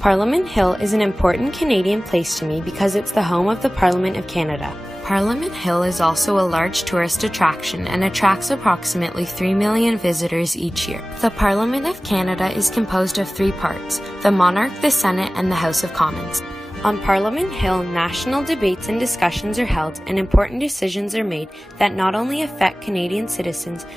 Parliament Hill is an important Canadian place to me because it's the home of the Parliament of Canada. Parliament Hill is also a large tourist attraction and attracts approximately 3 million visitors each year. The Parliament of Canada is composed of three parts the Monarch, the Senate, and the House of Commons. On Parliament Hill, national debates and discussions are held, and important decisions are made that not only affect Canadian citizens,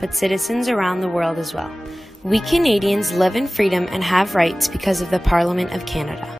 but citizens around the world as well. We Canadians live in freedom and have rights because of the Parliament of Canada.